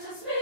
just me.